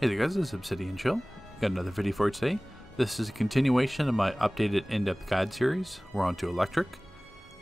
Hey there guys, this is Obsidian Chill. Got another video for you today. This is a continuation of my updated in-depth guide series. We're on to electric.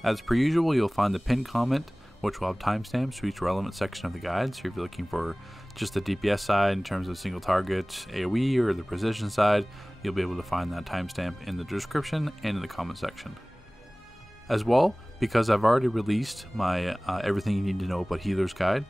As per usual, you'll find the pinned comment, which will have timestamps for each relevant section of the guide. So if you're looking for just the DPS side in terms of single target AoE or the precision side, you'll be able to find that timestamp in the description and in the comment section. As well, because I've already released my uh, Everything You Need to Know About Healers guide,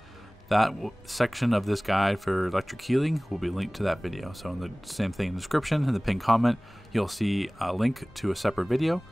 that section of this guide for electric healing will be linked to that video. So in the same thing in the description, in the pinned comment, you'll see a link to a separate video.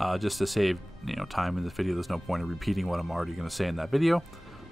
Uh, just to save you know time in this video, there's no point in repeating what I'm already going to say in that video.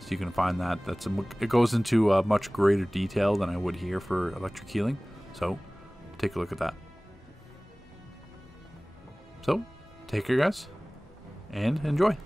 So you can find that. That's a, it goes into a much greater detail than I would here for electric healing. So take a look at that. So take care, guys, and enjoy.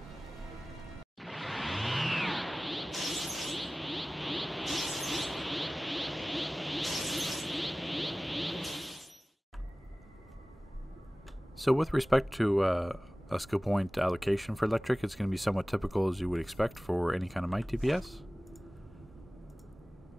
So with respect to uh, a skill point allocation for electric, it's going to be somewhat typical as you would expect for any kind of might DPS.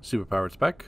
Superpowered spec,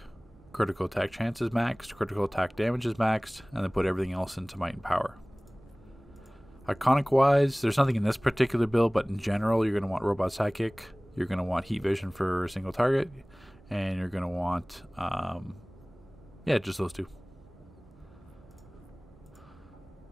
critical attack chance is maxed, critical attack damage is maxed, and then put everything else into might and power. Iconic wise, there's nothing in this particular build, but in general, you're going to want robot sidekick, you're going to want heat vision for a single target, and you're going to want, um, yeah, just those two.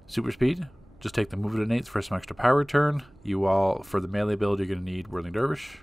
Super speed, just take the move it innates for some extra power return. You all, for the melee build, you're going to need Whirling Dervish.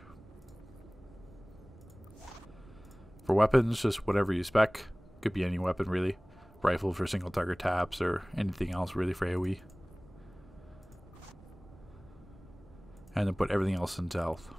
For weapons, just whatever you spec. Could be any weapon, really. Rifle for single target taps or anything else, really, for AoE. And then put everything else into health.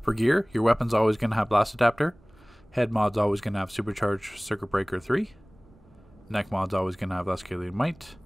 For gear, your weapon's always going to have Blast Adapter. Head mod's always going to have Supercharged Circuit Breaker 3. Neck mod's always going to have Lascalean Might.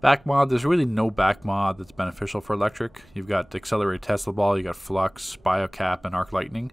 Back mod, there's really no back mod that's beneficial for electric. You've got Accelerate Tesla Ball, you got Flux, Biocap, and Arc Lightning.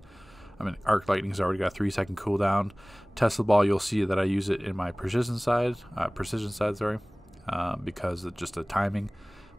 I mean, Arc Lightning's already got 3 second cooldown. Tesla Ball, you'll see that I use it in my precision side, uh, precision side, sorry, uh, because of just the timing.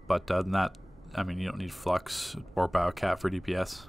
But than that, I mean, you don't need Flux or Biocap for DPS.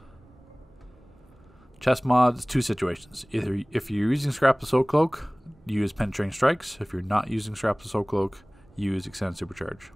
Chest mods, two situations. Either if you're using Scrap of Soul Cloak, use Penetrating Strikes. If you're not using Scrap of Soul Cloak, use Extended Supercharge.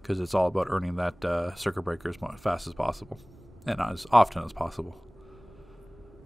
Because it's all about earning that uh, Circuit Breaker as fast as possible. And as often as possible.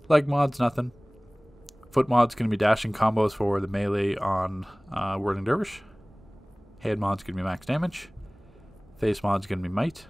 Leg mods, nothing. Foot mod's going to be dashing combos for the melee on uh, Whirling Dervish. Head mod's going to be max damage. Face mod's going to be might.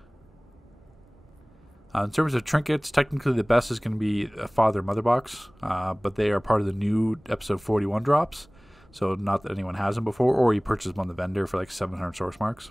Uh, in terms of trinkets, technically the best is going to be a father mother box, uh, but they are part of the new episode 41 drops. So not that anyone has them before, or you purchase them on the vendor for like 700 source marks.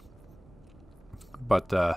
But uh,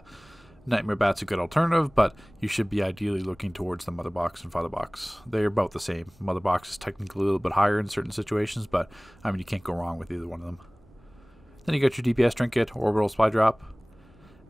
Nightmare Bat's a good alternative, but you should be ideally looking towards the mother box and father box. They're about the same. Mother box is technically a little bit higher in certain situations, but I mean you can't go wrong with either one of them. Then you got your DPS trinket, orbital supply drop.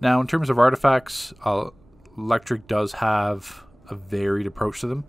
Now in terms of artifacts, I'll Electric does have a varied approach to them.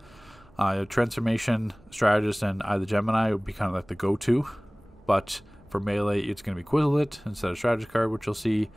Uh, transformation strategist and of the Gemini would be kind of like the go-to, but for melee, it's going to be Quizlet instead of strategist card, which you'll see.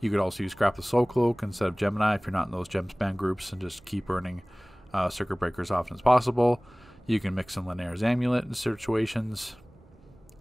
You could also use Scrap the Soul Cloak instead of Gemini if you're not in those gem span groups and just keep earning uh, Circuit Breaker as often as possible. You can mix in Lanayru's Amulet in situations.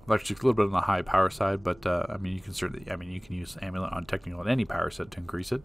Electric's a little bit on the high power side, but uh, I mean you can certainly, I mean you can use Amulet on technical on any power set to increase it.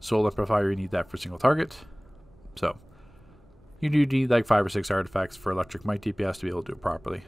Soul Amplifier, you need that for single target. So, you do need like 5 or 6 artifacts for Electric Might DPS to be able to do it properly.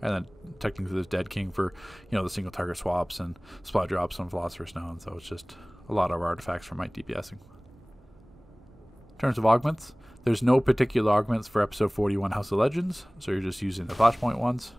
And then technically there's Dead King for, you know, the single target swaps and supply drops on Philosopher's Stone. So it's just a lot of artifacts for Might DPSing. In terms of augments, there's no particular augments for episode 41 House of Legends. So you're just using the Flashpoint ones.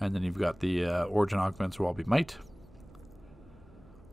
And then you've got the uh, Origin augments will all be Might.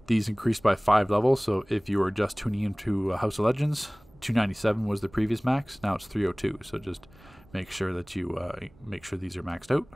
These increased by five levels, so if you were just tuning into uh, House of Legends, 297 was the previous max. Now it's 302. So just make sure that you uh, make sure these are maxed out.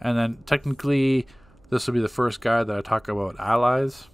And then technically, this will be the first guide that I talk about allies.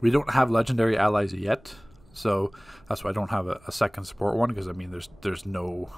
We don't have legendary allies yet, so that's why I don't have a, a second support one because I mean, there's there's no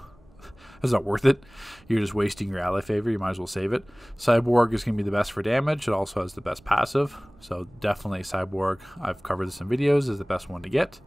it's not worth it. You're just wasting your ally favor. You might as well save it. Cyborg is going to be the best for damage. It also has the best passive. So definitely Cyborg, I've covered this in videos, is the best one to get.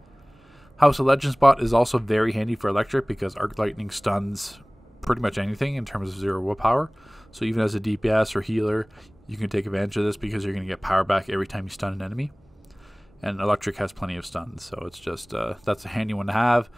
House of Legends bot is also very handy for electric because Arc Lightning stuns pretty much anything in terms of zero willpower. So even as a DPS or healer, you can take advantage of this because you're going to get power back every time you stun an enemy. And electric has plenty of stuns, so it's just uh, that's a handy one to have.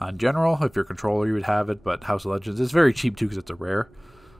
In general, if you're a controller, you would have it, but House of Legends is very cheap too because it's a rare,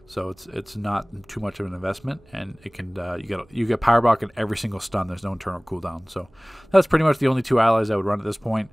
so it's it's not too much of an investment, and it can uh, you get you get power block in every single stun. There's no internal cooldown, so that's pretty much the only two allies I would run at this point.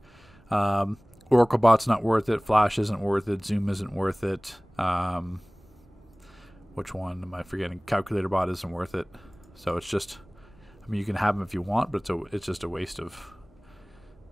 Um, Oracle bot's not worth it. Flash isn't worth it. Zoom isn't worth it. Um, which one am I forgetting? Calculator bot isn't worth it. So it's just, I mean, you can have them if you want, but it's a, it's just a waste of,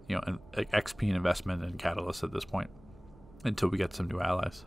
you know, an XP and investment in Catalyst at this point, until we get some new allies.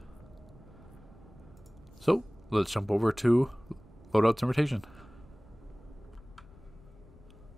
So let's jump over to loadouts and rotation.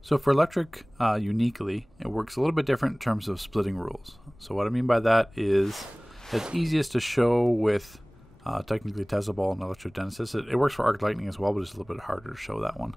So for electric, uh, uniquely, it works a little bit different in terms of splitting rules. So what I mean by that is it's easiest to show with uh, technically Tesla Ball and Electrogenesis. It, it, works for Arc Lightning as well, but it's a little bit harder to show that one.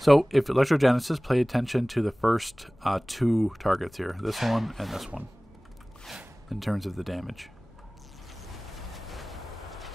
So if Electrogenesis, pay attention to the first uh, two targets here, this one and this one, in terms of the damage.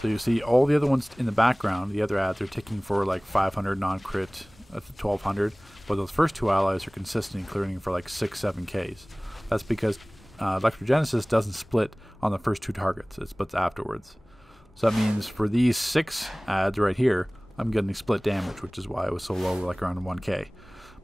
So you see all the other ones in the background, the other ads are ticking for like 500 non-crit, 1200, but those first two allies are consistently clearing for like 6, 7 Ks. That's because uh, Electrogenesis doesn't split on the first two targets, it splits afterwards. So that means for these six ads right here, I'm getting split damage, which is why it was so low, like around 1k.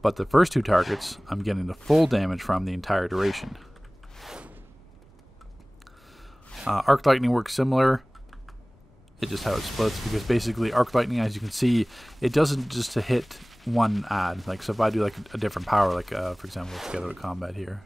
But the first two targets, I'm getting the full damage from the entire duration. Uh, Arc Lightning works similar. It's just how it splits, because basically Arc Lightning, as you can see, it doesn't just to hit one ad. Like, so if I do like a, different power, like, uh, for example, out of combat here.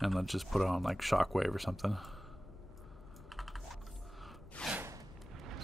And let's just put on like Shockwave or something.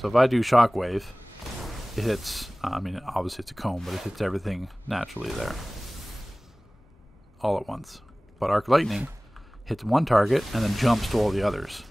So if I do Shockwave, it hits, uh, I mean, obviously it's a cone, but it hits everything naturally there. All at once. But Arc Lightning hits one target and then jumps to all the others.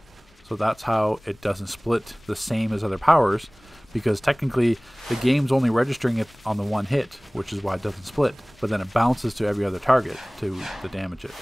So that's how it doesn't split the same as other powers, because technically the game's only registering it on the one hit, which is why it doesn't split. But then it bounces to every other target to, to damage it.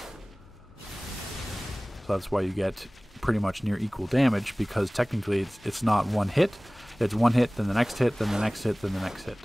So that's why you get pretty much near equal damage because technically it's, it's not one hit. It's one hit, then the next hit, then the next hit, then the next hit.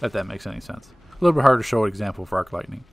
If that makes any sense. A little bit hard to show an example for Arc Lightning.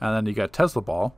And then you got Tesla Ball.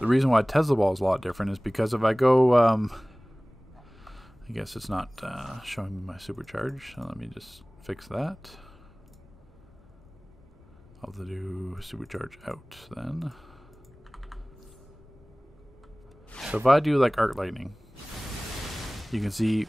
The reason why Tesla Ball is a lot different is because if I go... Um, I guess it's not uh, showing me my supercharge. So let me just fix that. I'll do supercharge out then. So if I do like Arc Lightning, you can see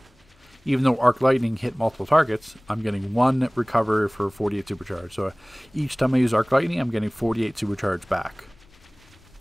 even though Arc Lightning hit multiple targets, I'm getting one recover for 48 supercharge. So each time I use Arc Lightning, I'm getting 48 supercharge back.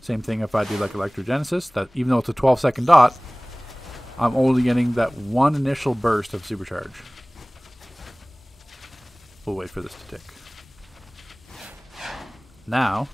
Same thing if I do like Electrogenesis, that even though it's a 12 second dot, I'm only getting that one initial burst of supercharge. We'll wait for this to tick. Now,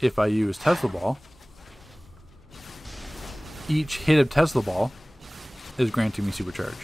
if I use Tesla Ball, each hit of Tesla Ball is granting me Supercharge.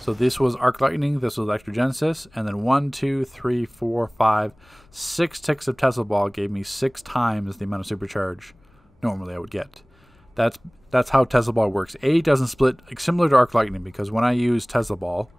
So this was Arc Lightning, this was Electrogenesis, and then one, two, three, four, five, six ticks of Tesla Ball gave me six times the amount of Supercharge normally I would get. That's that's how Tesla Ball works. A doesn't split, similar to Arc Lightning, because when I use Tesla Ball,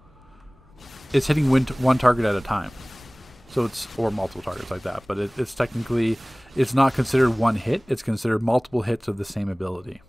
it's hitting one target at a time. So it's or multiple targets like that, but it, it's technically it's not considered one hit. It's considered multiple hits of the same ability.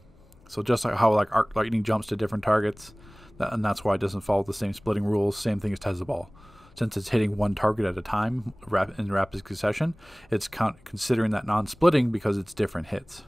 So just like how like arc lightning jumps to different targets, that, and that's why it doesn't follow the same splitting rules. Same thing as Tesla Ball. Since it's hitting one target at a time in rapid succession, it's count, considering that non-splitting because it's different hits.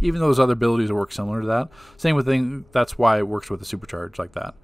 Even though those other abilities work similar to that, same with thing. That's why it works with a supercharge like that.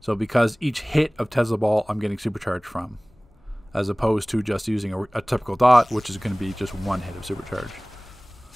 So because each hit of Tesla Ball, I'm getting supercharged from as opposed to just using a, a typical dot, which is going to be just one hit of supercharge.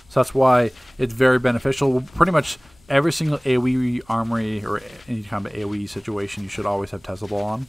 So that's why it's very beneficial. Pretty much every single AoE armory or any kind of AoE situation, you should always have Tesla Ball on.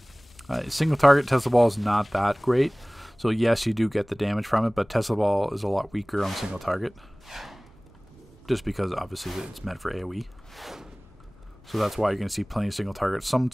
Uh, single target Tesla Ball is not that great. So yes, you do get the damage from it, but Tesla Ball is a lot weaker on single target. Just because obviously it's meant for AoE. So that's why you're going to see plenty of single targets. Some,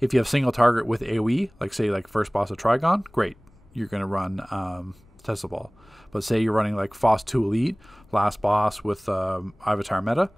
if you have single target with AOE, like say like first boss of Trigon, great, you're going to run um, Tesla Ball. But say you're running like FOSS 2 Elite, last boss with um, Ivytar meta,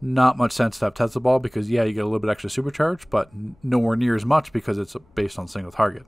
not much sense to have Tesla Ball because, yeah, you get a little bit extra supercharge, but nowhere near as much because it's based on single target.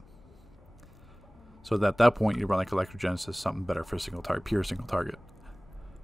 So that at that point, you run like Electrogenesis, something better for single target, pure single target.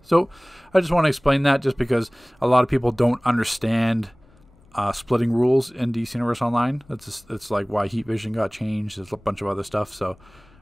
So I just want to explain that just because a lot of people don't understand uh, splitting rules in DC Universe Online. That's it's like why Heat Vision got changed. There's a bunch of other stuff. So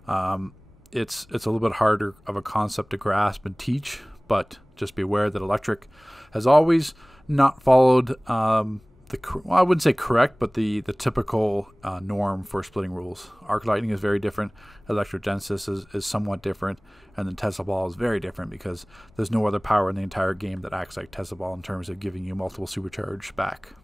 um, it's it's a little bit harder of a concept to grasp and teach. But just be aware that Electric has always not followed um, the well, I wouldn't say correct, but the the typical uh, norm for splitting rules. Arc Lightning is very different. Electrogenesis is, is somewhat different, and then Tesla Ball is very different because there's no other power in the entire game that acts like Tesla Ball in terms of giving you multiple supercharge back.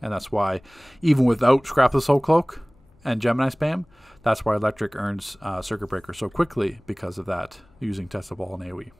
And that's why, even without Scrap the Soul Cloak and Gemini Spam, that's why Electric earns uh, Circuit Breaker so quickly because of that, using Tesla Ball and AoE.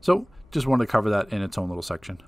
So, just wanted to cover that in its own little section.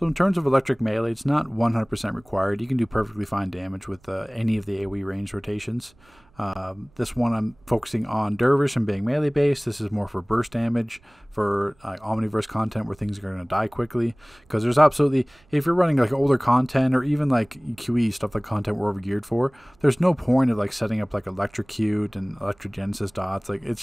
So in terms of electric melee, it's not 100% required. You can do perfectly fine damage with uh, any of the AoE range rotations. Um, this one I'm focusing on Dervish and being melee based. This is more for burst damage, for uh, Omniverse content where things are going to die quickly. Because there's absolutely, if you're running like older content or even like QE stuff like content we're over geared for, there's no point of like setting up like electrocute and electrogenesis dots. Like it's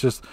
just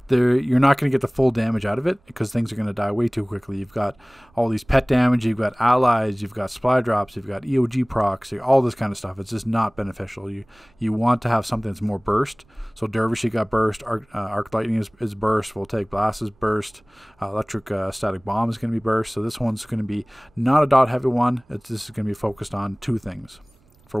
there you're not going to get the full damage out of it because things are going to die way too quickly. You've got all these pet damage, you've got allies, you've got supply drops, you've got EOG procs, all this kind of stuff. It's just not beneficial. You you want to have something that's more burst. So Dervish, got burst. Arc, uh, arc lightning is, is burst. Voltaic blast is burst. Uh, electric uh, static bomb is going to be burst. So this one's going to be not a dot heavy one. It's, this is going to be focused on two things. For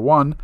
one,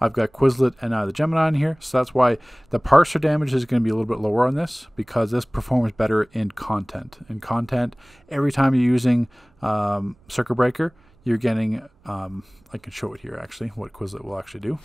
I've got Quizlet and uh, the Gemini in here, so that's why the parser damage is going to be a little bit lower on this because this performs better in content. In content, every time you're using um, Circuit Breaker, you're getting, um, I can show it here actually, what Quizlet will actually do.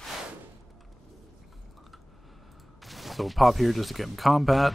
So we'll pop here just to get in combat,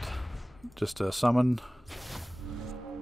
just to summon.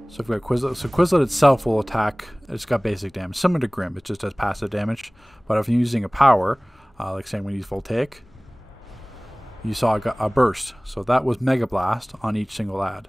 So we have got Quizlet, so Quizlet itself will attack, it's got basic damage, similar to Grim, it just has passive damage, but if you're using a power, uh, like saying you use Voltaic, you saw a, a, burst. So that was Mega Blast on each single ad.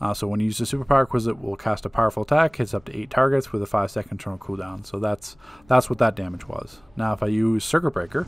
Uh, so when you use the superpower Quizlet will cast a powerful attack, hits up to eight targets with a five second turn cooldown. So that's that's what that damage was. Now if I use Circuit Breaker,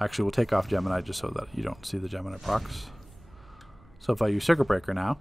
actually we'll take off Gemini just so that you don't see the Gemini procs. So if I use Circuit Breaker now,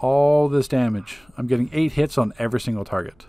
all this damage, I'm getting eight hits on every single target.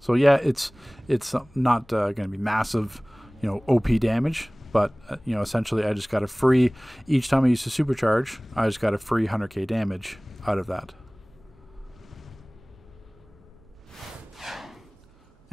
So yeah, it's it's not uh, going to be massive, you know, OP damage, but uh, you know, essentially, I just got a free each time I use a supercharge, I just got a free 100k damage out of that.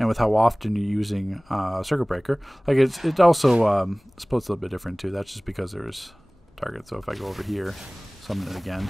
And with how often you're using uh, circuit breaker, like it's it also um, splits a little bit different too. That's just because there's targets. So if I go over here, summon it again.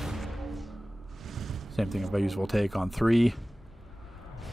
Same thing if I use Voltaic on three.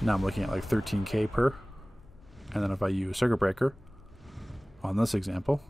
Now I'm looking at like 13k per. And then if I use circuit breaker on this example,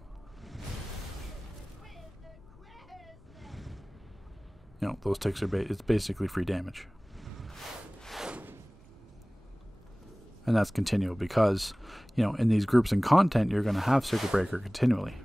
you know, those ticks are ba it's basically free damage. And that's continual because, you know, in these groups and content, you're going to have circuit breaker continually.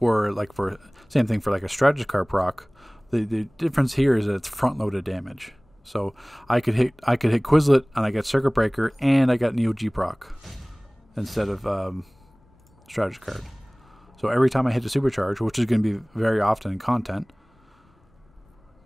Or like for, same thing for like a strategist card proc, the, the difference here is that it's front-loaded damage. So I could hit I could hit Quizlet and I get Circuit Breaker and I got Neo G proc instead of um, Strategist card. So every time I hit a supercharge, which is going to be very often in content,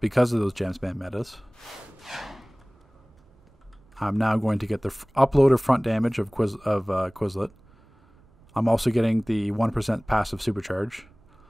because of those gem spam metas, I'm now going to get the upload of front damage of Quiz of uh, Quizlet. I'm also getting the 1% passive supercharge,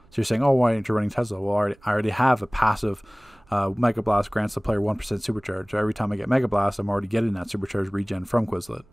so you're saying, oh, why aren't you running Tesla? Well, I already, I already have a passive uh, Mega Blast grants the player 1% supercharge. So every time I get Mega Blast, I'm already getting that supercharge regen from Quizlet.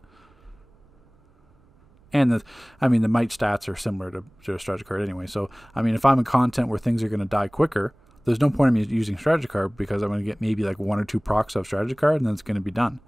And the, I mean, the might stats are similar to, to a strategy card anyway. So, I mean, if I'm in content where things are going to die quicker, there's no point in me using strategy card because I'm going to get maybe like one or two procs of strategy card and then it's going to be done.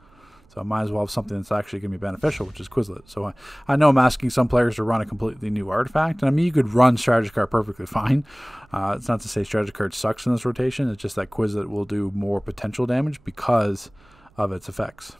So I might as well have something that's actually going to be beneficial, which is Quizlet. So I, I know I'm asking some players to run a completely new artifact, and I mean you could run Strategy Card perfectly fine. Uh, it's not to say Strategy Card sucks in this rotation. It's just that Quizlet will do more potential damage because of its effects.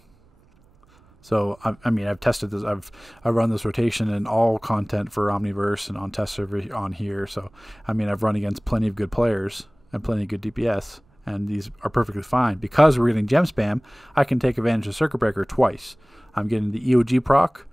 So I, I, mean, I've tested this. I've I run this rotation in all content for Omniverse and on test server on here. So I mean, I've run against plenty of good players and plenty of good DPS and these are perfectly fine. Because we're getting gem spam, I can take advantage of Circuit Breaker twice. I'm getting the EOG proc,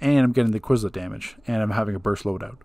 and I'm getting the Quizlet damage, and I'm having a burst loadout.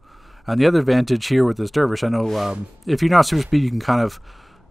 And the other advantage here with this Dervish, I know um, if you're not super speed, you can kind of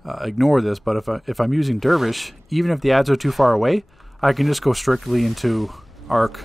uh, ignore this, but if, I, if I'm using Dervish, even if the ads are too far away, I can just go strictly into Arc,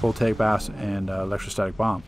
Voltaic Blast, and uh, Electrostatic Bomb.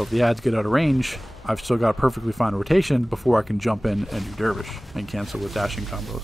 So if the ads get out of range, I've still got a perfectly fine rotation before I can jump in and do Dervish and cancel with dashing combos.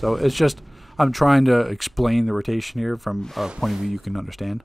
So it's just, I'm trying to explain the rotation here from a point of view you can understand.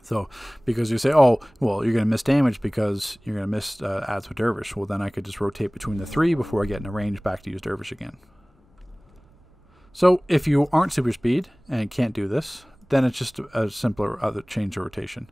So, because you say, oh, well, you're going to miss damage because you're going to miss uh, ads with Dervish. Well, then I could just rotate between the three before I get in a range back to use Dervish again. So, if you aren't super speed and can't do this, then it's just a simpler other change of rotation.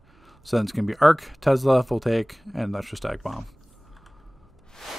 So then it's going to be Arc, Tesla, Voltaic, and Electrostatic Bomb.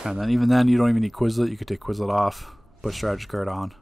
And then even then, you don't even need Quizlet. You could take Quizlet off, put Strategy Card on.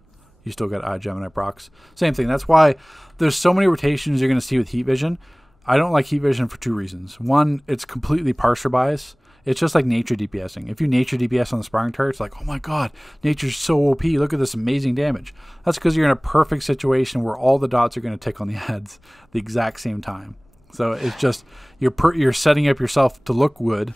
You still get Eye Gemini procs. Same thing. That's why there's so many rotations you're going to see with Heat Vision. I don't like Heat Vision for two reasons. One, it's completely parser bias. It's just like nature DPSing. If you nature DPS on the sparring turret, it's like, oh my god, nature's so OP. Look at this amazing damage. That's because you're in a perfect situation where all the dots are going to tick on the heads the exact same time. So it's just you're per, you're setting up yourself to look good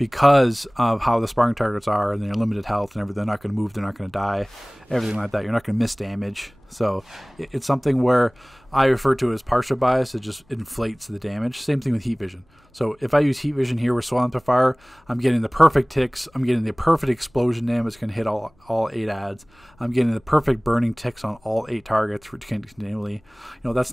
because of how the sparring targets are and their limited health and everything. They're not going to move. They're not going to die. Everything like that. You're not going to miss damage. So it's something where I refer to it as partial bias. It just inflates the damage. Same thing with heat vision. So if I use heat vision here with Soul Amplifier, I'm getting the perfect ticks. I'm getting the perfect explosion damage. To hit all, all eight ads. I'm getting the perfect burning ticks on all eight targets continually. You know, that's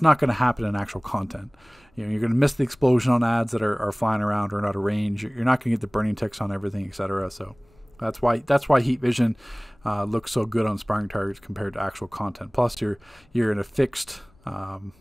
not going to happen in actual content. You know, you're going to miss the explosion on ads that are, are flying around or out of range. You're not going to get the burning ticks on everything, etc. So that's why that's why heat vision uh, looks so good on sparring targets compared to actual content. Plus, you're you're in a fixed um,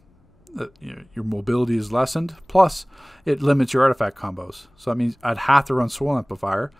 uh, your mobility is lessened. Plus, it limits your artifact combos. So that means I'd have to run Soul Amplifier.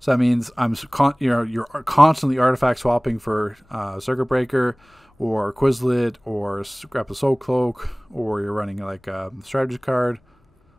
So that means I'm con- you know you're constantly artifact swapping for uh, Circuit Breaker or Quizlet or Scrap the Soul Cloak, or you're running like a strategy card,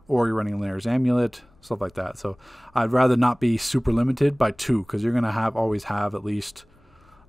or you're running Lair's Amulet, stuff like that. So I'd rather not be super limited by two because you're gonna have always have at least.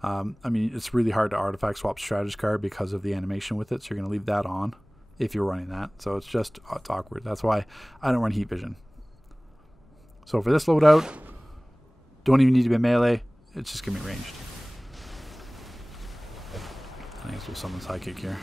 Um, I mean, it's really hard to artifact swap strategy card because of the animation with it, so you're gonna leave that on if you're running that. So it's just it's awkward. That's why I don't run Heat Vision. So for this loadout, don't even need to be melee. It's just gonna be ranged. I guess we'll summon Sidekick here.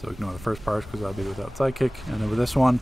So ignore the first part because I'll be without Sidekick. And then with this one,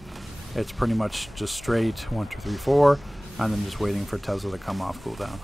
it's pretty much just straight 1, 2, 3, 4, and then just waiting for Tesla to come off cooldown.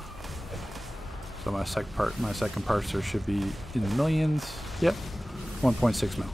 So my second part, my second parser should be in the millions. Yep, 1.6 mil,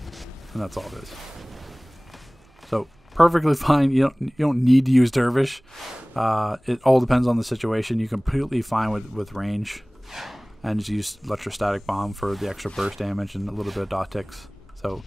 and that's all it is. So perfectly fine. You don't you don't need to use Dervish. Uh, it all depends on the situation. You're completely fine with with range and just use electrostatic bomb for the extra burst damage and a little bit of dot ticks. So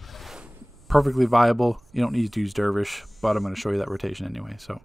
perfectly viable. You don't need to use dervish, but I'm going to show you that rotation anyway. So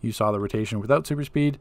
you saw the rotation without super speed.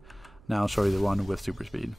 Now I'll show you the one with super speed.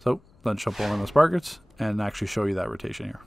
So let's jump on the Sparkets and actually show you that rotation here.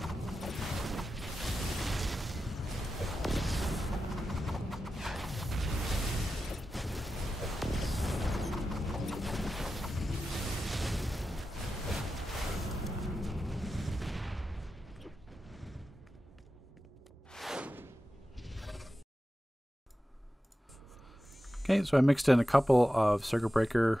Okay, so I mixed in a couple of Circuit Breaker,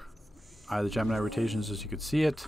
either Gemini rotations as you could see it.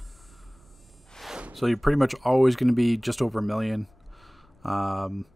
So you're pretty much always going to be just over a million. Um,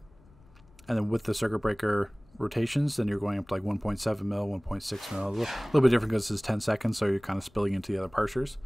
and then with the Circuit Breaker rotations, then you're going up to like 1.7 mil, 1.6 mil. A little, little bit different because it's 10 seconds, so you're kind of spilling into the other parsers.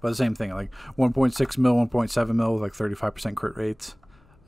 But the same thing, like 1.6 mil, 1.7 mil with like 35% crit rates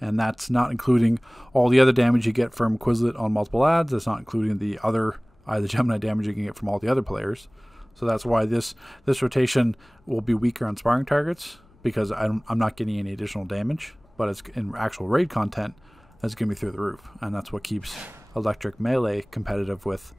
and that's not including all the other damage you get from Quizlet on multiple ads. That's not including the other either Gemini damage you can get from all the other players. So that's why this this rotation will be weaker on sparring targets because I'm, I'm not getting any additional damage, but it's in actual raid content that's going to be through the roof, and that's what keeps electric melee competitive with,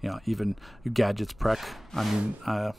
you know, even gadgets prec. I mean, uh,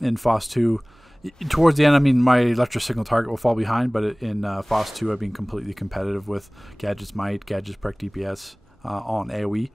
in FOSS 2, towards the end, I mean, my electric single target will fall behind, but in uh, FOSS 2, I've been completely competitive with Gadget's Might, Gadget's Prec DPS uh, on AoE,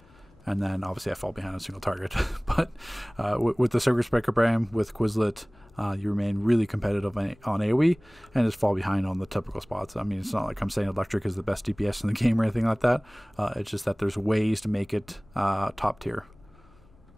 and then obviously I fall behind on single target. but uh, with, the Circuit Breaker Bram, with Quizlet, uh, you remain really competitive on, on AoE and just fall behind on the typical spots. I mean, it's not like I'm saying Electric is the best DPS in the game or anything like that. Uh, it's just that there's ways to make it uh, top tier.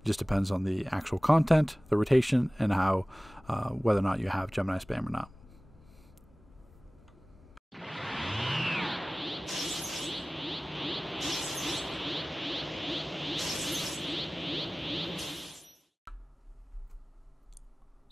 Just depends on the actual content, the rotation, and how uh, whether or not you have Gemini spam or not.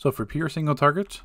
So for pure single target,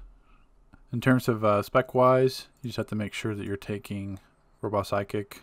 in terms of uh, spec wise, you just have to make sure that you're taking Robot Sidekick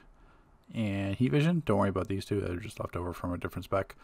and Heat Vision. Don't worry about these two; they're just left over from a different spec.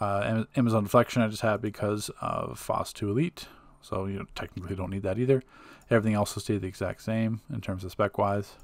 Uh, Amazon Deflection I just had because of FOSS 2 Elite, so you technically don't need that either. Everything else will stay the exact same in terms of spec wise.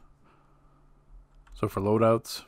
So for loadouts,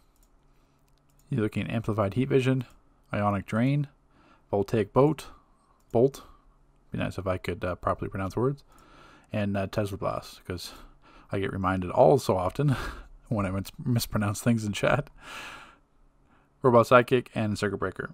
you're looking at Amplified Heat Vision, Ionic Drain, Voltaic Bolt, Bolt. Be nice if I could uh, properly pronounce words, and uh, Tesla Blast because I get reminded all so often when I mispronounce things in chat. Robot Sidekick and Circuit Breaker.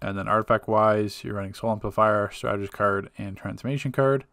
And then artifact wise, you're running Soul Amplifier, Strategist card, and Transformation card.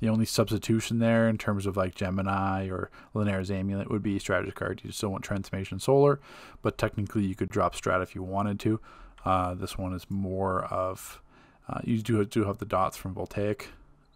The only substitution there in terms of like Gemini or Linares Amulet would be Strategist card. You still want Transformation Solar, but technically you could drop Strat if you wanted to. Uh, this one is more of, uh, you do, do have the dots from Voltaic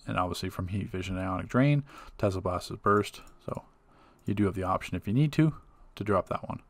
and obviously from Heat Vision Ionic Drain. Tesla Blast is Burst, so you do have the option if you need to, to drop that one.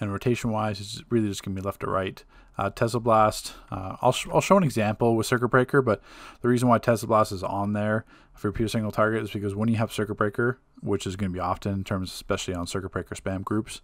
and rotation wise it's really just to be left to right uh, tesla blast uh, I'll, sh- I'll show an example with circuit breaker but the reason why tesla blast is on there for pure single target is because when you have circuit breaker which is going to be often in terms especially on circuit breaker spam groups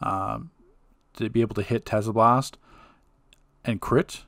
um, to be able to hit tesla blast and crit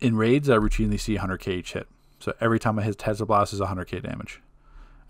in raids i routinely see 100k each hit. So every time i hit tesla blast is 100k damage.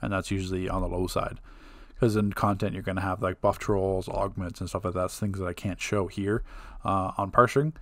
And that's usually on the low side. Because in content you're going to have like buff trolls, augments, and stuff like that. It's things that I can't show here uh, on parsing,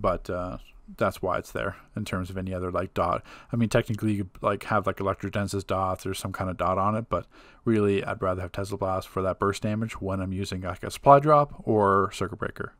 but uh, that's why it's there in terms of any other like dot. I mean, technically you could like have like electrogenesis dots or some kind of dot on it, but really I'd rather have Tesla Blast for that burst damage when I'm using like a supply drop or circuit breaker.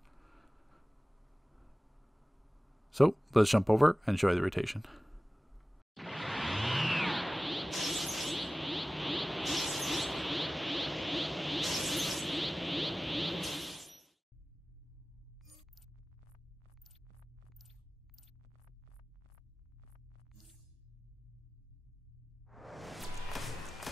So let's jump over and show you the rotation.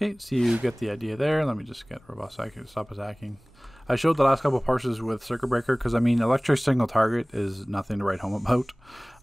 Okay, so you get the idea there. Let me just get robust to stop attacking. I showed the last couple parses with Circuit Breaker because, I mean, Electric Single Target is nothing to write home about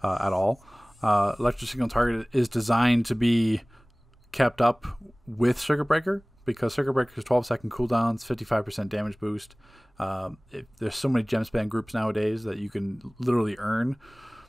uh, at all. Uh, electric Single Target is designed to be kept up with Circuit Breaker because Circuit Breaker is 12 second cooldowns, 55% damage boost. Um, it, there's so many gem spam groups nowadays that you can literally earn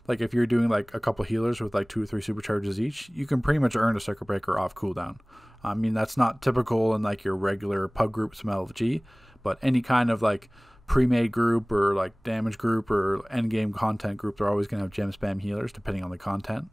like if you're doing like a couple healers with like two or three supercharges each, you can pretty much earn a circuit breaker off cooldown. I mean that's not typical in like your regular pub groups from LFG, but any kind of like pre-made group or like damage group or end game content group, they're always gonna have gem spam healers depending on the content.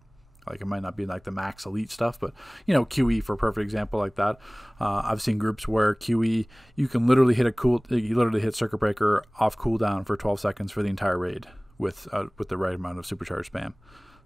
Like it might not be like the max elite stuff, but you know QE for a perfect example like that. Uh, I've seen groups where QE you can literally hit a cool, you literally hit circuit breaker off cooldown for 12 seconds for the entire raid with uh, with the right amount of supercharged spam.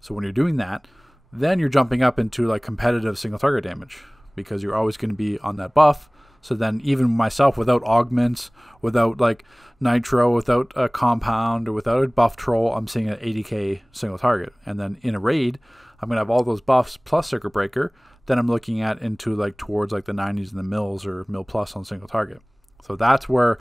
So when you're doing that, then you're jumping up into like competitive single target damage because you're always going to be on that buff. So then even myself without augments, without like nitro, without a compound or without a buff troll, I'm seeing an 80k single target. And then in a raid, I'm gonna have all those buffs plus circuit breaker. Then I'm looking at into like towards like the 90s and the mills or mill plus on single target. So that's where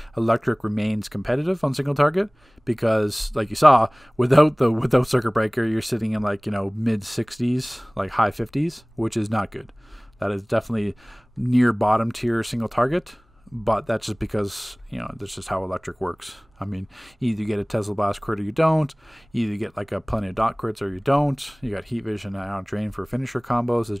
electric remains competitive on single target because like you saw without the without circuit breaker you're sitting in like you know mid 60s like high 50s which is not good. That is definitely near bottom tier single target but that's just because you know that's just how electric works. I mean, either you get a Tesla Blast crit or you don't. Either you get like a plenty of dot crits or you don't. You got heat vision and ion drain for finisher combos. It's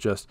just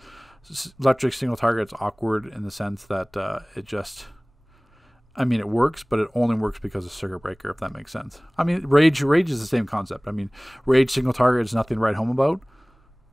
electric single target's awkward in the sense that uh, it just. I mean, it works, but it only works because of circuit breaker. If that makes sense. I mean, rage rage is the same concept. I mean, rage single target is nothing to write home about,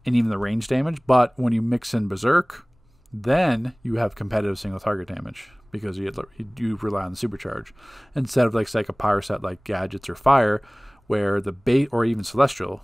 and even the range damage. But when you mix in berserk, then you have competitive single target damage because you, you rely on the supercharge instead of like say like a power set like gadgets or fire where the bait or even celestial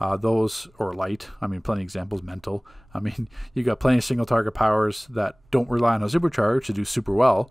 uh, those or light i mean plenty of examples mental i mean you got plenty of single target powers that don't rely on a supercharge to do super well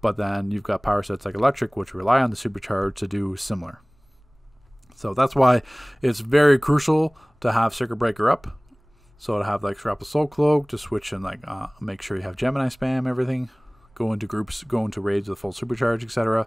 but then you've got power sets like electric which rely on the supercharge to do similar so that's why it's very crucial to have circuit breaker up so to have like Scrap of Soul Cloak to switch and like uh, make sure you have Gemini spam everything go into groups, go into raids with full supercharge, etc.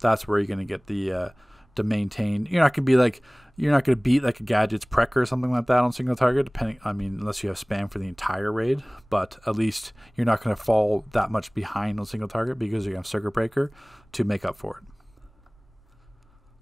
That's where you're going to get the uh, to maintain. You're not to be like you're not going to beat like a gadgets prec or something like that on single target. Depending, I mean, unless you have spam for the entire raid, but at least you're not going to fall that much behind on single target because you have circuit breaker to make up for it.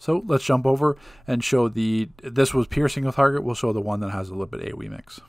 So let's jump over and show the. This was pure single target. We'll show the one that has a little bit AOE mix.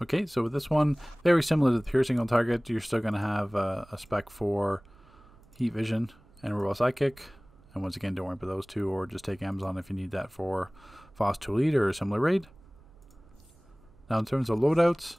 Okay, so with this one, very similar to the piercing on target, you're still going to have uh, a spec for heat vision and a sidekick. And once again, don't worry about those two, or just take Amazon if you need that for FOSS 2 Elite or a similar raid. Now, in terms of loadouts,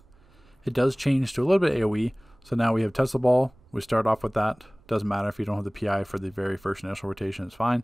it does change to a little bit AoE. So now we have Tesla Ball. We start off with that. Doesn't matter if you don't have the PI for the very first initial rotation, it's fine.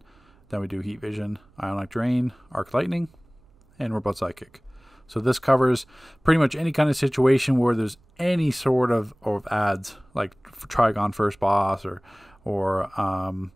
Then we do Heat Vision, Ionic Drain, Arc Lightning, and Robot Sidekick. So this covers pretty much any kind of situation where there's any sort of, of ads, like Trigon First Boss or or um,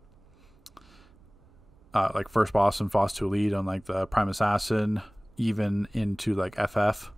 uh, like First Boss and FOSS 2 Elite on like the Prime Assassin, even into like FF,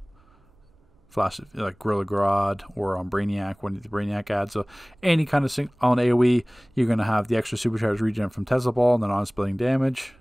Flash like Gorilla Grodd or on Brainiac when the Brainiac ad. So any kind of sing- on AoE, you're gonna have the extra supercharged regen from Tesla Ball and then on splitting damage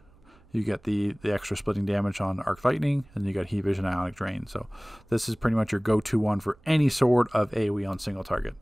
you get the, the extra splitting damage on Arc Lightning, and you got Heat Vision Ionic Drain. So this is pretty much your go-to one for any sort of AoE on single target.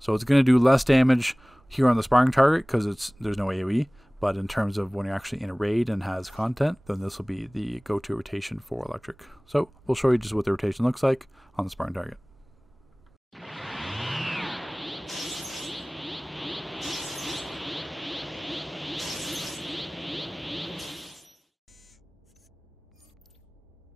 So it's going to do less damage here on the sparring target because it's there's no AoE. But in terms of when you're actually in a raid and has content, then this will be the go-to rotation for electric. So we'll show you just what the rotation looks like on the sparring target.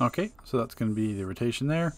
Okay, so that's going to be the rotation there.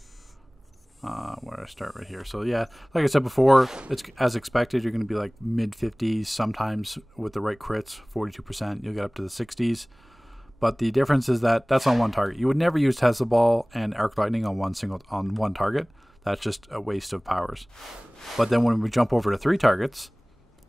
Uh, where I start right here? So yeah, like I said before, it's as expected. You're going to be like mid 50s, sometimes with the right crits, 42%. You'll get up to the 60s. But the difference is that that's on one target. You would never use Tesla Ball and Arc Lightning on one single on one target. That's just a waste of powers. But then when we jump over to three targets,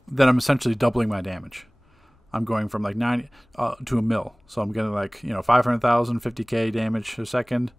then I'm essentially doubling my damage. I'm going from like 90 uh, to a mill. So I'm getting like, you know, 500,000, 50k damage a second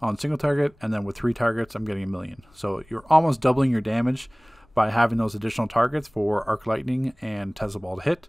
on single target, and then with three targets, I'm getting a million. So you're almost doubling your damage by having those additional targets for Arc Lightning and Tesla Ball to hit.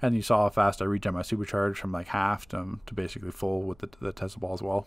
And you saw how fast I regen my supercharge from like half to, to basically full with the, the Tesla Ball as well.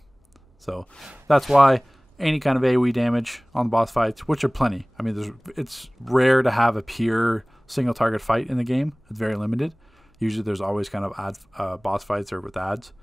So that's why any kind of AoE damage on boss fights, which are plenty. I mean, there's, it's rare to have a pure single target fight in the game. It's very limited. Usually, there's always kind of ad, uh, boss fights or with ads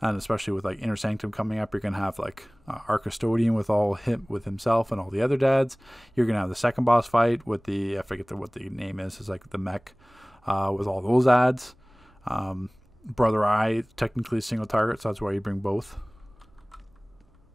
and especially with like Inner Sanctum coming up, you're gonna have like uh, our custodian with all him with himself and all the other dads. You're gonna have the second boss fight with the I forget the, what the name is. It's like the mech uh, with all those ads. Um, Brother Eye technically single target, so that's why you bring both.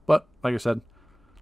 But like I said,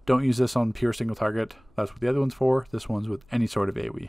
don't use this on pure single target. That's what the other one's for. This one's with any sort of AoE.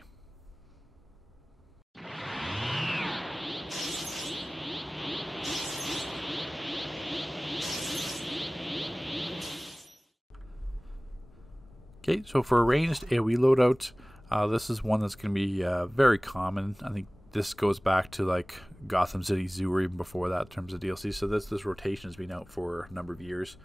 Okay, so for a ranged AoE loadout, uh, this is one that's going to be uh, very common. I think this goes back to like Gotham City Zoo or even before that in terms of DLC. So this this rotation has been out for a number of years.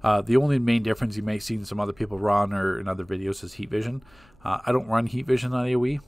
Uh, the only main difference you may see in some other people run or in other videos is heat vision. Uh, I don't run heat vision on AoE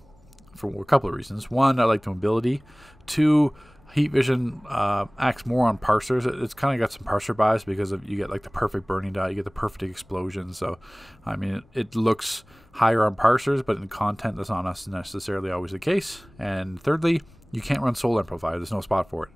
for a couple of reasons. One, I like the mobility. Two, Heat Vision uh, acts more on parsers. It's kind of got some parser bias because of you get like the perfect burning dot, you get the perfect explosion. So, I mean, it, it looks higher on parsers, but in content, that's not necessarily always the case. And thirdly, you can't run Soul Amplifier. There's no spot for it.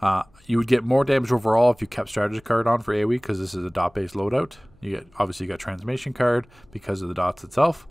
Uh, you would get more damage overall if you kept strategy card on for AoE because this is a dot based loadout. You get obviously you got transformation card because of the dots itself.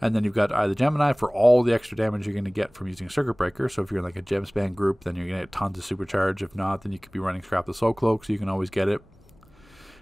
And then you've got Eye of the Gemini for all the extra damage you're going to get from using Circuit Breaker. So if you're in like a gem spam group, then you're going to get tons of supercharge. If not, then you could be running Scrap of Soul Cloak, so you can always get it.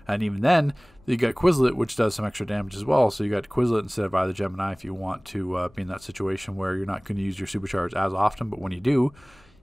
And even then, you got Quizlet, which does some extra damage as well. So you got Quizlet instead of of the Gemini if you want to uh, be in that situation where you're not going to use your supercharge as often, but when you do,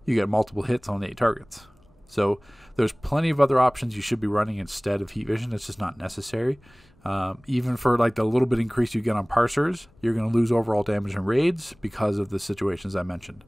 you get multiple hits on eight targets. So there's plenty of other options you should be running instead of Heat Vision. It's just not necessary. Um, even for like the little bit increase you get on parsers, you're going to lose overall damage in raids because of the situations I mentioned.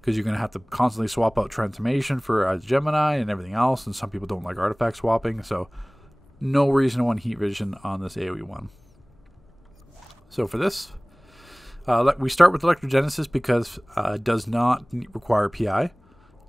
Because you're going to have to constantly swap out transformation for a Gemini and everything else, and some people don't like artifact swapping, so no reason to want heat vision on this AoE one. So for this, uh, we start with Electrogenesis because uh, it does not require PI,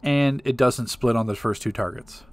and it doesn't split on the first two targets.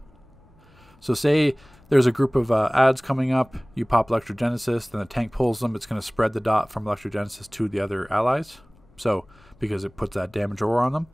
So say there's a group of uh, ads coming up. You pop Electrogenesis, then the tank pulls them. It's going to spread the dot from Electrogenesis to the other allies. So, because it puts that damage aura on them.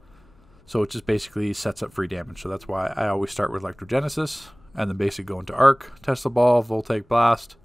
So it just basically sets up free damage. So that's why I always start with Electrogenesis, and then basically go into Arc, Tesla Ball, Voltaic Blast,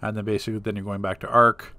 and then basically then you're going back to Arc,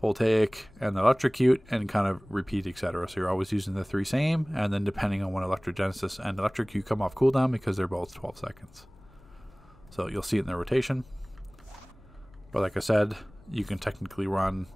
Voltaic, and Electrocute, and kind of repeat, etc. So you're always using the three same, and then depending on when Electrogenesis and Electrocute come off cooldown, because they're both 12 seconds. So you'll see it in the rotation. But like I said, you can technically run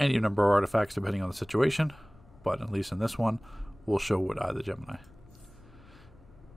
any number of artifacts depending on the situation. But at least in this one, we'll show what Eye the Gemini.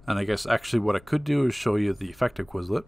And I guess actually what I could do is show you the effective Quizlet.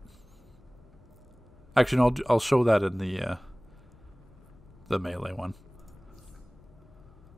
Actually, no, I'll, I'll show that in the uh, the melee one.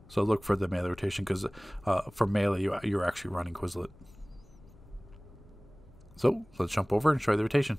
So look for the melee rotation because uh, for melee you, you're actually running Quizlet. So let's jump over and try the rotation.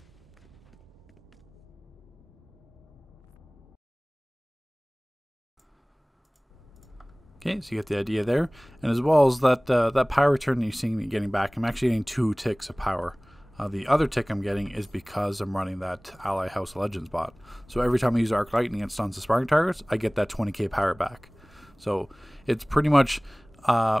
Okay, so you get the idea there. And as well as that uh, that power return that you're seeing me getting back, I'm actually getting two ticks of power. Uh, the other tick I'm getting is because I'm running that Ally House Legends bot. So every time I use Arc Lightning and stuns the sparking targets, I get that 20k power back. So it's pretty much, uh,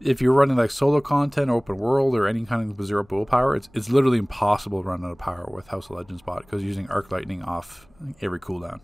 if you're running like solo content, open world, or any kind of zero pool power, it's, it's literally impossible to run out of power with House of Legends bot because using Arc Lightning off every cooldown.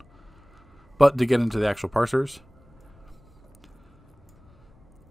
But to get into the actual parsers,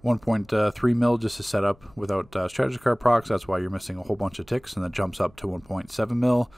1.3 mil just to set up without uh, strategy card procs. That's why you're missing a whole bunch of ticks, and that jumps up to 1.7 mil,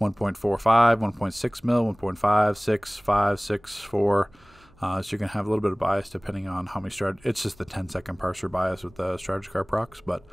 1.45, 1.6 mil, 1.5, 6, 5, 6, 4. Uh, so you're going to have a little bit of bias depending on how many strat. It's just the 10 second parser bias with the strategy card procs, but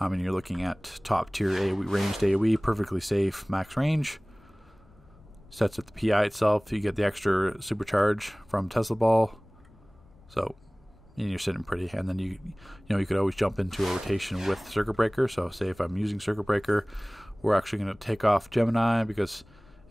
I mean you're looking at top tier AOE, ranged AOE, perfectly safe max range. Sets at the PI itself. You get the extra supercharge from Tesla Ball. So and you're sitting pretty. And then you, you know, you could always jump into a rotation with Circuit Breaker. So say if I'm using Circuit Breaker, we're actually going to take off Gemini because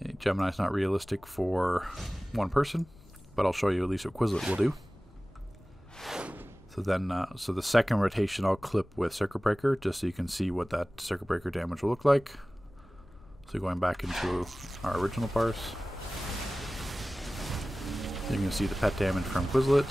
eh, Gemini is not realistic for one person. But I'll show you at least what Quizlet will do. So then, uh, so the second rotation I'll clip with Circuit Breaker just so you can see what that Circuit Breaker damage will look like. So going back into our original parse. You can see the pet damage from Quizlet.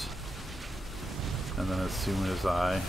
And then as soon as I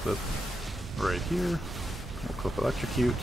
clip right here, we'll clip electrocute.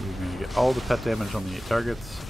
We're going to get all the pet damage on the eight targets.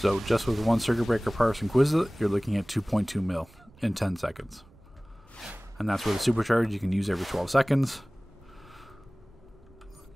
So just with one circuit breaker parse Quizlet, you're looking at 2.2 mil in 10 seconds. And that's where the supercharge you can use every 12 seconds.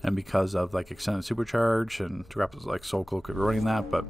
And because of like extended supercharge and grapplers like Soul Cloak if you're running that, but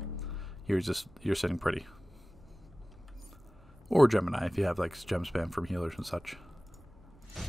you're just you're sitting pretty. Or Gemini if you have like gem spam from healers and such.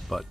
But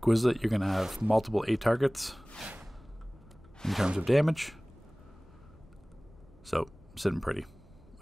Quizlet, you're gonna have multiple eight targets in terms of damage. So sitting pretty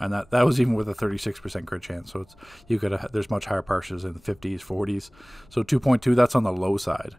and that that was even with a 36% crit chance. So it's you could have, there's much higher parses in the 50s, 40s. So 2.2 that's on the low side.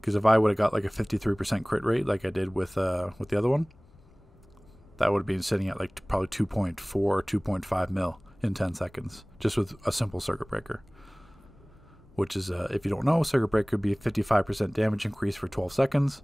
Because if I would have got like a 53% crit rate like I did with uh with the other one, that would have been sitting at like probably 2.4 or 2.5 mil in 10 seconds just with a simple circuit breaker. Which is uh, if you don't know, circuit breaker could be a 55% damage increase for 12 seconds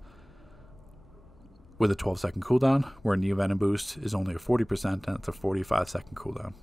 with a 12 second cooldown, where Neo Venom Boost is only a 40% and it's a 45 second cooldown.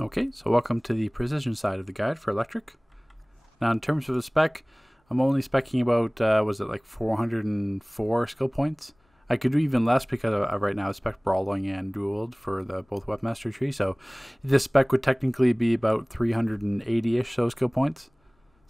Okay, so welcome to the precision side of the guide for electric. Now in terms of the spec, I'm only specking about, uh, was it like 404 skill points? I could do even less because uh, right now I spec Brawling and Dueled for the both webmaster tree. So this spec would technically be about 380-ish so skill points.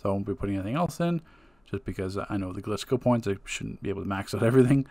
So I won't be putting anything else in just because I know the glitch skill points. I shouldn't be able to max out everything.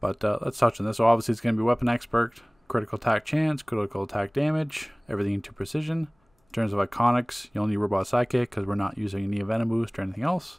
But uh, let's touch on this. So obviously it's going to be Weapon Expert, Critical Attack Chance, Critical Attack Damage, everything into Precision. In terms of Iconics, you'll need Robot Sidekick because we're not using any Venom Boost or anything else.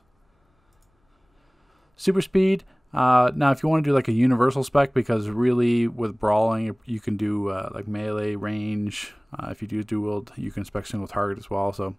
Super Speed, uh, now, if you want to do like a universal spec, because really with brawling, you can do uh, like melee range. Uh, if you do dual, wield, you can spec single target as well. So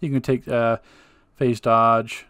you can take uh, phase dodge,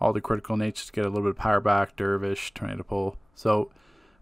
all the critical natures to get a little bit of power back, dervish, tornado pull. So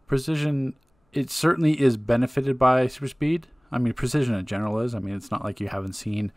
precision, it certainly is benefited by super speed. I mean, precision in general is. I mean, it's not like you haven't seen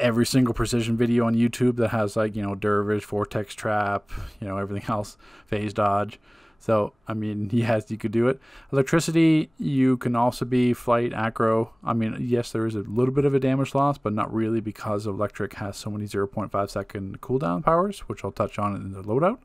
every single precision video on YouTube that has like you know dervish, vortex trap, you know everything else, phase dodge. So, I mean, yes, you could do it. Electricity, you can also be flight, acro. I mean, yes, there is a little bit of a damage loss, but not really because electric has so many 0.5 second cooldown powers, which I'll touch on in the loadout.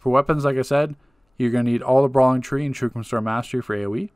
For weapons, like I said, you're going to need all the Brawling Tree and Shuriken Star Mastery for AoE.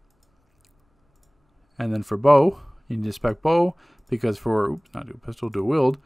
And then for bow, you need to spec bow because for, oops, not do pistol, do wield,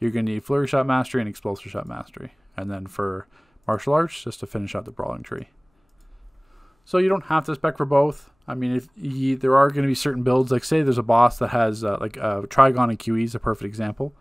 you're going to need Flurry Shot Mastery and Explosive Shot Mastery. And then for martial arts just to finish out the brawling tree. So you don't have to spec for both. I mean, if you, there are going to be certain builds, like say there's a boss that has uh, like uh, Trigon and QE is a perfect example.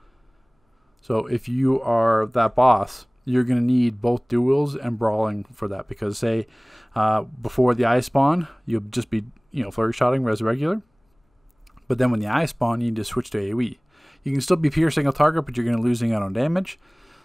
So if you are that boss, you're going to need both duels and brawling for that because say uh, before the eye spawn, you'll just be you know flurry shotting as regular. But then when the eye spawn, you need to switch to AoE. You can still be piercing a target, but you're going to losing out on damage.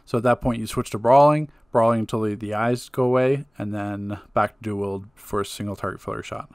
So at that point, you switch to brawling, brawling until the, the eyes go away, and then back to dual wield for a single target flurry shot.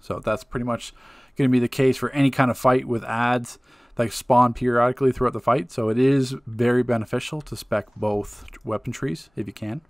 So that's pretty much going to be the case for any kind of fight with ads that spawn periodically throughout the fight. So it is very beneficial to spec both weapon trees if you can.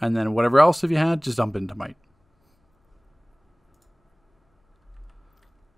And then whatever else if you had, just dump into might.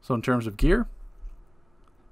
So in terms of gear,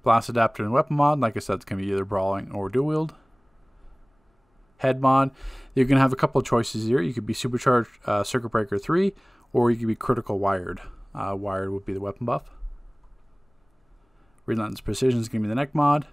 blast adapter and weapon mod, like I said, it's going to be either brawling or dual wield. Head mod, you're going to have a couple of choices here. You could be supercharged uh, circuit breaker 3 or you could be critical wired. Uh, wired would be the weapon buff. Relentless Precision is going to be the neck mod.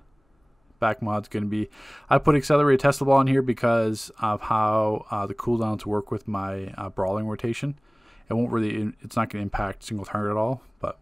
Back mod is going to be. I put Accelerated Tesla Ball on here because of how uh, the cooldowns work with my uh, brawling rotation. It won't really. It's not going to impact single target at all, but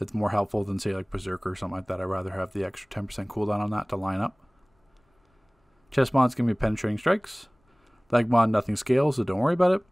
it's more helpful than say like Berserker or something like that. I'd rather have the extra 10% cooldown on that to line up. Mod going to be Penetrating Strikes. Leg mod, nothing scales, so don't worry about it.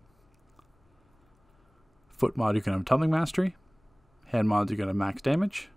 Foot mod, you can have Tumbling Mastery. Hand mods, you're to max damage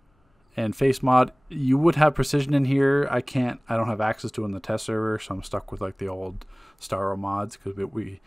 and face mod you would have precision in here i can't i don't have access to it in the test server so i'm stuck with like the old Starro mods because we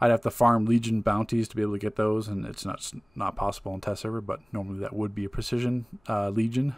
i'd have to farm legion bounties to be able to get those and it's not not possible in test server but normally that would be a precision uh, legion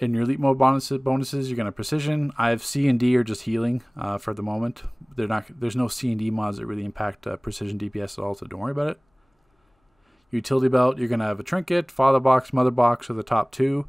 in your elite mode bonuses, bonuses you're going to precision i have c and d are just healing uh, for the moment they're not there's no c and d mods that really impact uh, precision dps at all so don't worry about it Utility belt, you're going to have a trinket, father box, mother box are the top two.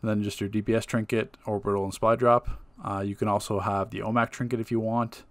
And then just your DPS trinket, orbital, and supply drop. Uh, you can also have the OMAC trinket if you want.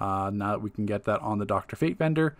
Uh, now that we can get that on the Dr. Fate vendor.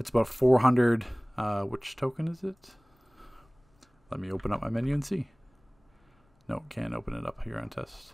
It's about 400. Uh, which token is it? Let me open up my menu and see. No, can't open it up here on test.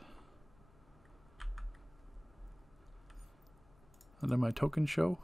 Under my token show.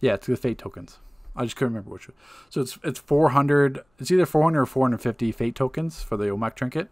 Yeah, it's the Fate tokens. I just couldn't remember which. So it's it's 400. It's either 400 or 450 fate tokens for the OMAC trinket,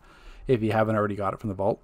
if you haven't already got it from the vault.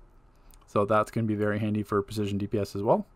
So that's going to be very handy for precision DPS as well.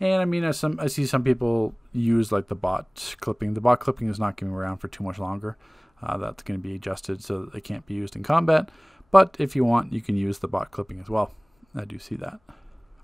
And I mean, I some I see some people use like the bot clipping. The bot clipping is not going around for too much longer. Uh, that's going to be adjusted so that they can't be used in combat. But if you want, you can use the bot clipping as well. I do see that.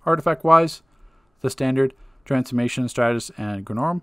Artifact wise, the standard, transformation, stratus, and Grim.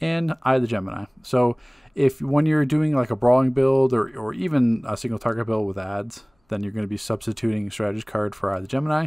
And Eye of the Gemini. So if when you're doing like a brawling build or, or even a single target build with ads, then you're going to be substituting strategist card for Eye of the Gemini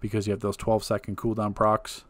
because you have those 12 second cooldown procs.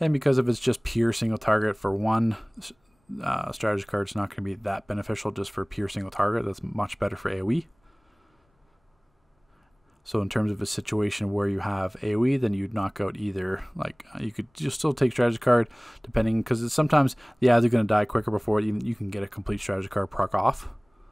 And because if it's just pure single target for one uh, strategy card, it's not going to be that beneficial just for pure single target. That's much better for AoE. So in terms of a situation where you have AOE, then you'd knock out either. Like uh, you could just still take strategy card, depending because sometimes the ads are going to die quicker before even you can get a complete strategy card proc off.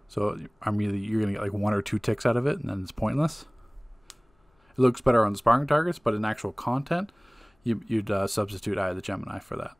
So I'm really you're going to get like one or two ticks out of it, and then it's pointless. It looks better on the sparring targets, but in actual content, you, would uh, substitute Eye of the Gemini for that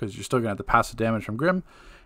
because you're still going to have the passive damage from Grim,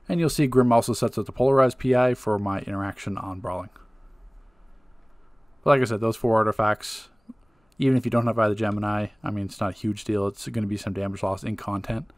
and you'll see Grim also sets up the polarized PI for my interaction on brawling. But like I said, those four artifacts, even if you don't have either Gemini, I mean, it's not a huge deal. It's going to be some damage loss in content.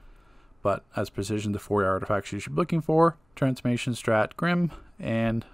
But as precision, the four artifacts you should be looking for Transformation, Strat, Grim, and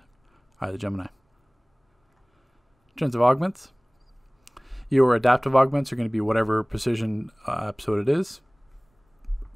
eye either Gemini. In terms of augments, your adaptive augments are going to be whatever precision uh, episode it is.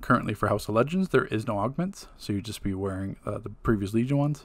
Currently, for House of Legends, there is no augments, so you just be wearing uh, the previous Legion ones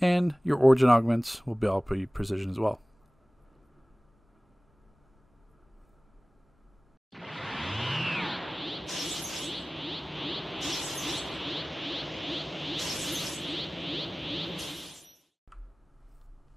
and your origin augments will be all precision as well.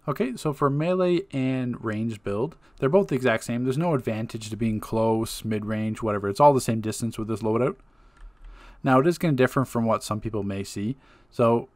Okay, so for melee and ranged build, they're both the exact same. There's no advantage to being close, mid-range, whatever. It's all the same distance with this loadout. Now, it is going to differ from what some people may see. So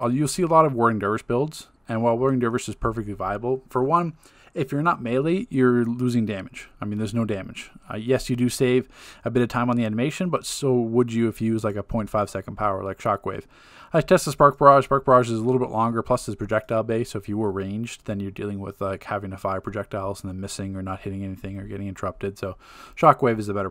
uh, you'll see a lot of Whirling Dervish builds, and while Whirling Dervish is perfectly viable, for one, if you're not melee, you're losing damage. I mean, there's no damage. Uh, yes, you do save a bit of time on the animation, but so would you if you use like a 0.5 second power like Shockwave. I tested Spark Barrage. Spark Barrage is a little bit longer, plus it's projectile based. So if you were ranged, then you're dealing with like having to fire projectiles and then missing or not hitting anything or getting interrupted. So Shockwave is the better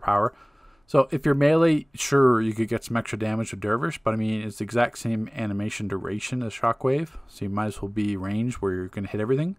power. So if you're melee, sure, you could get some extra damage with Dervish, but I mean, it's the exact same animation duration as Shockwave. So you might as well be range where you're going to hit everything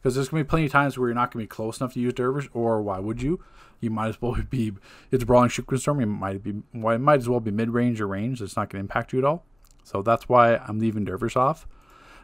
because there's going to be plenty of times where you're not going to be close enough to use Dervish, or why would you? You might as well be it's brawling storm. You might be well, it might as well be mid range or range. It's not going to impact you at all. So that's why I'm leaving Dervish off.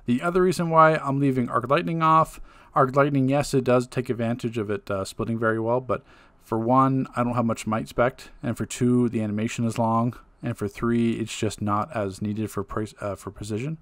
The other reason why I'm leaving Arc Lightning off, Arc Lightning, yes, it does take advantage of it uh, splitting very well, but for one, I don't have much might spec, and for two, the animation is long, and for three, it's just not as needed for uh, for precision.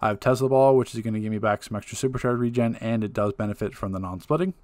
I have Tesla Ball, which is going to give me back some extra supercharge regen, and it does benefit from the non-splitting.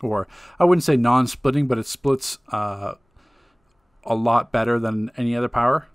Or I wouldn't say non-splitting, but it splits uh, a lot better than any other power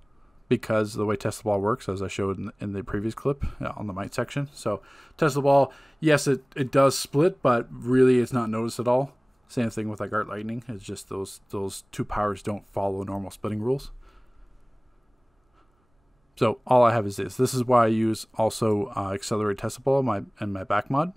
because the way Tesla Ball works, as I showed in, in the previous clip uh, on the might section. So Tesla Ball, yes, it, it does split, but really it's not noticed at all. Same thing with like Arc Lightning. It's just those those two powers don't follow normal splitting rules. So all I have is this. This is why I use also uh, Accelerate in my, in my back mod.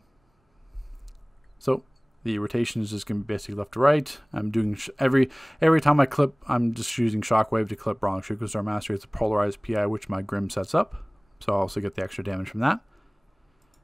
So the rotation is just going to be basically left to right. I'm doing every every time I clip, I'm just using Shockwave to clip Brawling Star Mastery. It's a polarized PI, which my Grim sets up. So I also get the extra damage from that.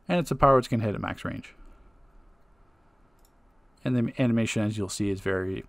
And it's a power it's going to hit at max range. And the animation, as you'll see, is very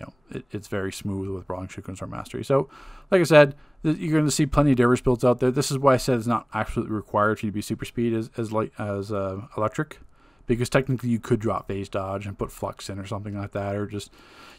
you know, it, it's very smooth with Brawling Star Mastery. So, like I said, th- you're going to see plenty of Dervish builds out there. This is why I said it's not absolutely required for you to be super speed as as light as uh, electric, because technically you could drop phase dodge and put flux in or something like that, or just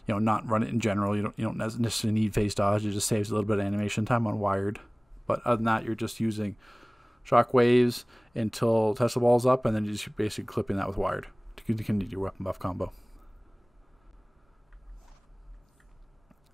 you know not run it in general. You don't you don't necessarily need phase dodge. It just saves a little bit of animation time on wired. But other than that, you're just using shock waves until Tesla ball's up, and then you're just basically clipping that with wired to continue your weapon buff combo.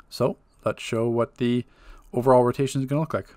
So let's show what the overall rotation is going to look like.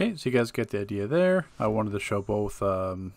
Okay, so you guys get the idea there. I wanted to show both um,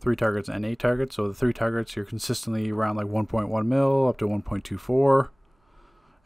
three targets and eight targets. So the three targets, you're consistently around like 1.1 mil up to 1.24.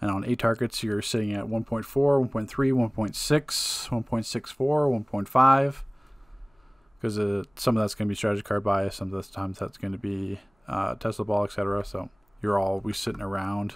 And on eight targets, you're sitting at 1.4, 1.3, 1.6, 1.64, 1.5. Because uh, some of that's going to be strategy card bias, some of the times that's going to be uh, Tesla ball, etc. So you're always sitting around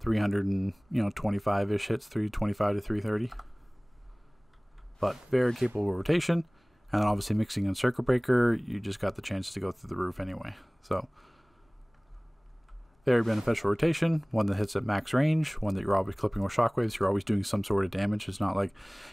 300 and you know 25 ish hits, 325 to 330. But very capable rotation. And then obviously mixing in circuit breaker, you just got the chance to go through the roof anyway. So very beneficial rotation, one that hits at max range, one that you're always clipping with shockwaves, you're always doing some sort of damage. It's not like,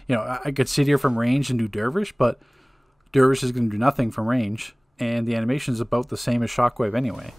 you know, I could sit here from range and do Dervish, but Dervish is going to do nothing from range, and the animation is about the same as shockwave anyway.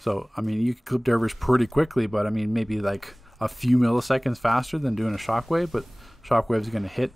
So, I mean, you can clip Dervish pretty quickly, but I mean, maybe like a few milliseconds faster than doing a shockwave, but shockwave is going to hit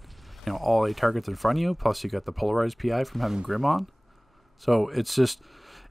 you know all eight targets in front of you. Plus, you get the polarized PI from having Grim on. So it's just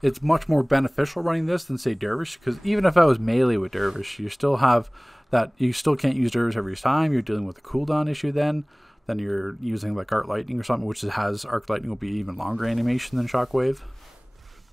it's much more beneficial running this than say Dervish because even if I was melee with Dervish, you still have that you still can't use Dervish every time. You're dealing with a cooldown issue then. Then you're using like Arc Lightning or something, which has Arc Lightning will be even longer animation than Shockwave.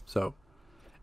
So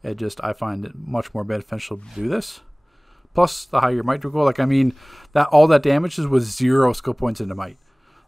it just I find it much more beneficial to do this. Plus the higher might go. Like I mean that all that damage is with zero skill points into might.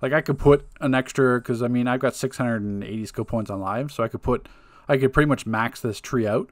Like I could put an extra because I mean I've got 680 skill points on live, so I could put I could pretty much max this tree out,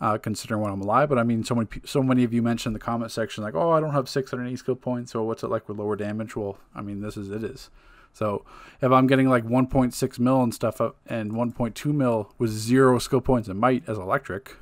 uh, considering when I'm alive. But I mean, so many so many of you mentioned in the comment section like, oh, I don't have 680 skill points, so what's it like with lower damage? Well, I mean, this is it is. So if I'm getting like 1.6 mil and stuff up and 1.2 mil with zero skill points and might as electric,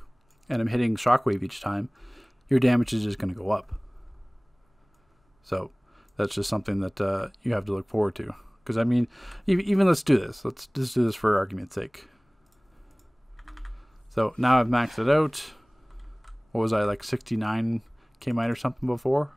and I'm hitting shockwave each time, your damage is just going to go up. So that's just something that uh, you have to look forward to. Because I mean, even let's do this. Let's just do this for argument's sake. So now I've maxed it out. What was I like 69 K might or something before?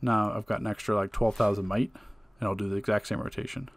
Now I've got an extra like 12,000 might, and I'll do the exact same rotation.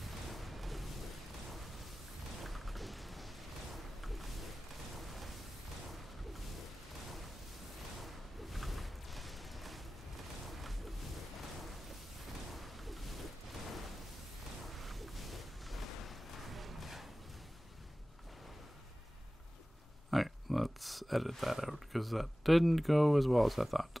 Let's edit that out because that didn't go as well as I thought.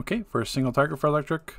Okay, for a single target for electric,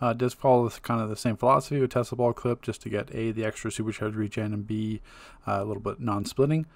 uh, does follow kind of the same philosophy with Tesla ball clip just to get A, the extra supercharged regen, and B, uh, a little bit non splitting.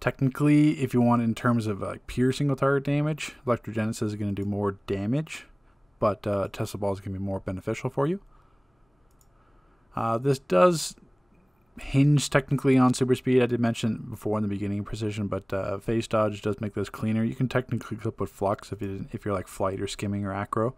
Technically, if you want in terms of like pure single target damage, Electrogenesis is going to do more damage, but uh, Tesla Ball is going to be more beneficial for you. Uh, this does hinge technically on super speed. I did mention before in the beginning precision, but uh, phase dodge does make this cleaner. You can technically clip with flux if you if you're like flight or skimming or acro.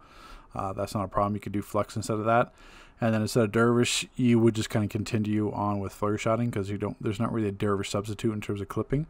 Uh, that's not a problem. You could do flux instead of that. And then instead of dervish, you would just kind of continue on with flurry shotting because you don't. There's not really a dervish substitute in terms of clipping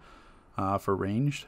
uh, for ranged.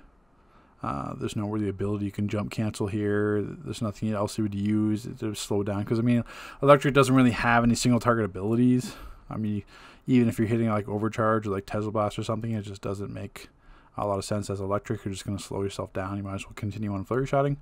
Uh, there's no really ability you can jump cancel here. There's nothing else you would use to slow down because I mean, electric doesn't really have any single target abilities. I mean, even if you're hitting like overcharge or like Tesla blast or something, it just doesn't make a lot of sense as electric. You're just going to slow yourself down. You might as well continue on flurry shotting.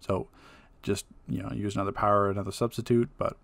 So, just you know, use another power, another substitute, but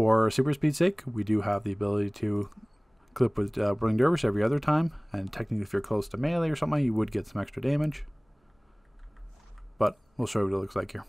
for super speed sake, we do have the ability to clip with uh, Dervish every other time, and technically if you're close to melee or something, you would get some extra damage. But we'll show you what it looks like here.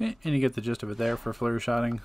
And you get the gist of it there for flurry shotting.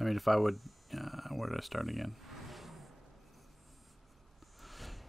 I mean, if I would, uh, where did I start again?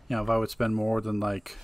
You know, if I would spend more than like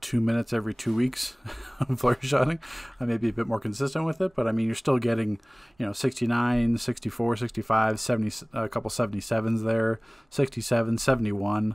two minutes every two weeks on flurry shotting, I may be a bit more consistent with it. But I mean, you're still getting, you know, 69, 64, 65, 70, a couple 77s there, 67, 71.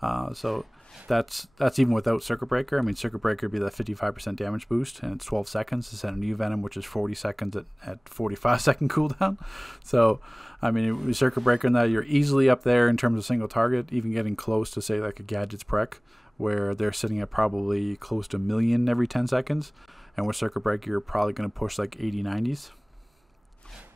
Uh, so that's that's even without Circuit Breaker. I mean, Circuit Breaker would be that 55% damage boost, and it's 12 seconds instead of New Venom, which is 40 seconds at, at 45 second cooldown. So, I mean, with Circuit Breaker in that, you're easily up there in terms of single target, even getting close to, say, like a Gadget's Prec, where they're sitting at probably close to a million every 10 seconds. And with Circuit Breaker, you're probably going to push like 80, 90s.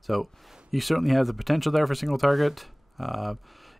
So, you certainly have the potential there for single target. Uh,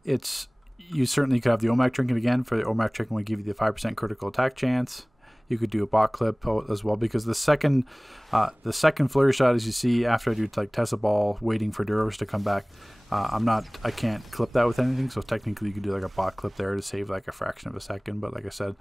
it's you certainly could have the OMAC trinket again for the OMAC trinket would give you the 5% critical attack chance. You could do a bot clip as well because the second uh, the second flurry shot as you see after I do like Tesla ball waiting for Duros to come back uh, I'm not I can't clip that with anything. So technically you could do like a bot clip there to save like a fraction of a second. But like I said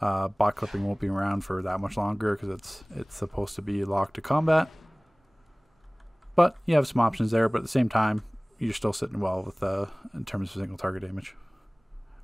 uh, bot clipping won't be around for that much longer because it's it's supposed to be locked to combat. But you have some options there. But at the same time you're still sitting well with uh, in terms of single target damage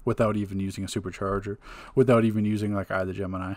without even using a supercharger, without even using like the Gemini.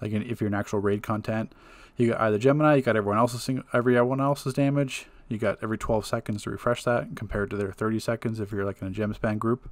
Like if you're an actual raid content, you got the Gemini, you got everyone else's every everyone else's damage. You got every 12 seconds to refresh that compared to their 30 seconds if you're like in a gem spam group.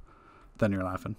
Then you're laughing.